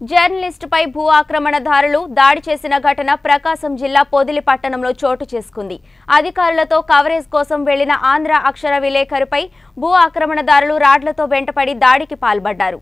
జర్నలిస్టుపై భూ ఆక్రమణదారులు దాడి చేసిన ఘటన ప్రకాశం జిల్లా పొదిలి పట్టణంలో చోటు చేసుకుంది. అధికారులతో కవరేజ్ కోసం వెళ్ళిన ఆంధ్ర అక్షర విలేకరుపై భూ ఆక్రమణదారులు రాడ్లతో వెంటపడి దాడికి పాల్పడ్డారు.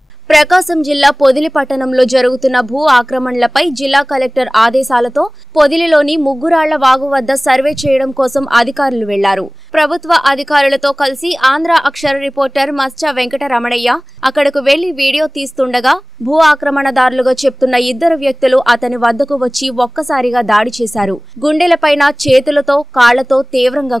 ప్రకాశం జిల్లా పొదిలి పట్టణంలో జరుగుతున్న భూ ఆక్రమణలపై జిల్లా కలెక్టర్ ఆదేశాలతో పొదిలిలోని ముగ్గురాళ్ళ వాగు వద్ద సర్వే చేయడం కోసం అధికారులు వెళ్ళారు. ప్రభుత్వ అధికారులతో కలిసి ఆంధ్ర అక్షర రిపోర్టర్ మత్స్య వెంకటరమణయ్య అక్కడకు వెళ్ళి వీడియో తీస్తుండగా భూ ఆక్రమణదారులుగా చెప్తున్న ఇద్దరు వ్యక్తులు అతని వద్దకు వచ్చి ఒక్కసారిగా దాడి చేశారు. గుండెలపైన చేతులతో కాళ్ళతో తీవ్రంగా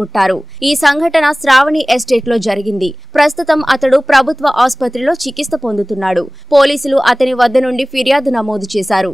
కొట్టారు. ఈ సంఘటన శ్రావణి ఎస్టేట్లో జరిగింది. ప్రస్తుతం అతడు ప్రభుత్వ ఆసుపత్రిలో చికిత్స పొందుతున్నాడు. పోలీసులు అతని వద్ద నుండి ఫిర్యాదు నమోదు చేశారు.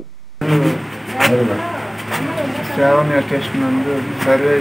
నందు సర్వే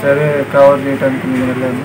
సర్వే కవర్ చేయడానికి నేను వెళ్ళాను.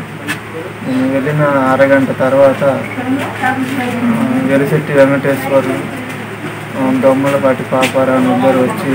నేను వెళ్ళిన అరగంట తర్వాత ఆ, వెలిశెట్టి వెంకటేశ్వర్లు దొమ్మలపాటి పాపారావు ఇద్దరు వచ్చి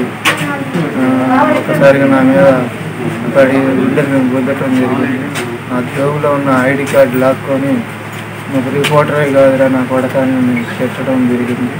ఒకసారిగా నా మీద పడి ఇద్దరిని గుద్దటం జరిగింది. ఆ జోబులో ఉన్న ఐడి కార్డు లాక్కొని నువ్వు రిపోర్టరే కాదురా నా కొడకాన్ని పెట్టడం జరిగింది.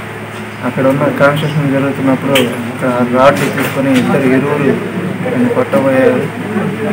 అక్కడ ఉన్న కాన్స్ట్రక్షన్ జరుగుతున్నప్పుడు అక్కడ రాడ్లు తీసుకొని ఇద్దరు ఎరువులు నన్ను కొట్టబోయారు.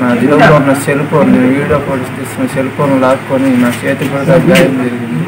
నా జేబులో ఉన్న సెల్ ఫోన్ నేను వీడియో ఫోటోస్ తీసుకున్న సెల్ ఫోన్ లాక్కొని నా చేతి కూడా గాయం జరిగింది.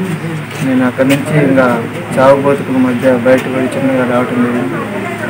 నేను అక్కడి నుంచి ఇంకా చావు బతుకుల మధ్య బయటపడి చిన్నగా రావటం జరిగింది.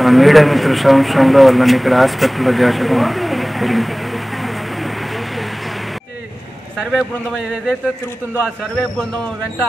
ఆ మీడియా మిత్రుల సంవత్సరంలో నన్ను ఇక్కడ హాస్పిటల్లో చేర్చడం జరిగింది. సర్వే బృందం ఏదైతే తిరుగుతుందో ఆ సర్వే బృందం వెంట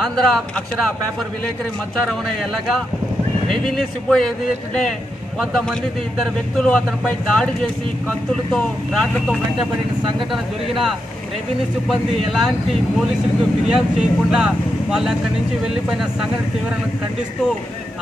ఆంధ్ర అక్షర పేపర్ విలేకరి మచ్చారవన ఎల్లగా రెవెన్యూ సిబ్బో ఏదైతే కొంతమంది ఇద్దరు వ్యక్తులు అతనిపై దాడి చేసి కత్తులతో రాడ్లతో వెంటబడిన సంఘటన జరిగిన రెవెన్యూ సిబ్బంది ఎలాంటి పోలీసులకు ఫిర్యాదు చేయకుండా వాళ్ళు అక్కడి నుంచి వెళ్ళిపోయిన సంఘటన తీవ్రంగా ఖండిస్తూ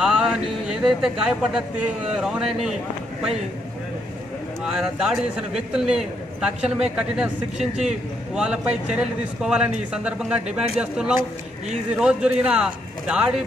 ఆ ఏదైతే గాయపడ్డ తీ- రమణని పై దాడి చేసిన వ్యక్తుల్ని తక్షణమే కఠిన శిక్షించి వాళ్ళపై చర్యలు తీసుకోవాలని ఈ సందర్భంగా డిమాండ్ చేస్తున్నాం. ఈ రోజు జరిగిన దాడి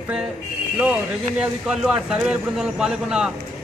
లో రెవెన్యూ అధికారులు ఆ సర్వే బృందంలో పాల్గొన్న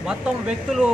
మొత్తం వ్యక్తులు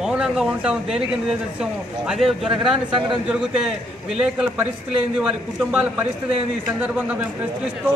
మౌనంగా ఉంటాం దేనికి నిదర్శనం? అదే జరగరాని సంఘటన జరిగితే విలేకరుల పరిస్థితులు ఏంది? వారి కుటుంబాల పరిస్థితి ఏంది? ఈ సందర్భంగా మేము ప్రశ్నిస్తూ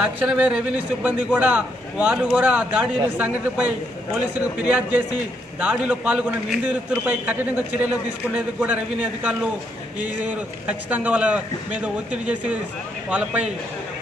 తక్షణమే రెవెన్యూ సిబ్బంది కూడా వాళ్ళు కూడా దాడి చేసిన సంఘటనపై పోలీసులకు ఫిర్యాదు చేసి దాడిలో పాల్గొన్న నిందితులపై కఠినంగా చర్యలు తీసుకునేది కూడా రెవెన్యూ అధికారులు ఈ ఖచ్చితంగా వాళ్ళ మీద ఒత్తిడి చేసి వాళ్ళపై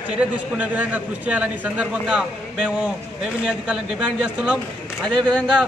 చర్య తీసుకునే విధంగా కృషి చేయాలని సందర్భంగా మేము రెవెన్యూ అధికారులను డిమాండ్ చేస్తున్నాం. అదేవిధంగా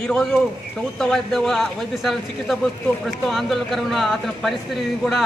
ఈరోజు ప్రభుత్వ వైద్య వైద్యశాలను చికిత్స పొందుతూ ప్రస్తుతం ఆందోళనకరమైన అతని పరిస్థితిని కూడా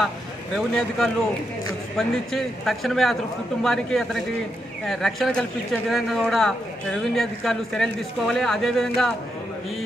రెవెన్యూ అధికారులు స్పందించి తక్షణమే అతని కుటుంబానికి అతనికి రక్షణ కల్పించే విధంగా కూడా రెవెన్యూ అధికారులు చర్యలు తీసుకోవాలి. అదేవిధంగా ఈ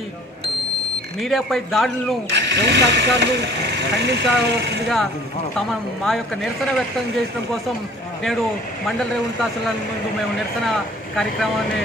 మీడియాపై దాడులను ప్రభుత్వ అధికారులు ఖండించాల్సిందిగా తమ మా యొక్క నిరసన వ్యక్తం చేయడం కోసం నేడు మండల రెవెన్యూ తహసీల్దార్ ముందు మేము నిరసన కార్యక్రమాన్ని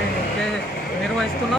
నిర్వహిస్తున్నాం.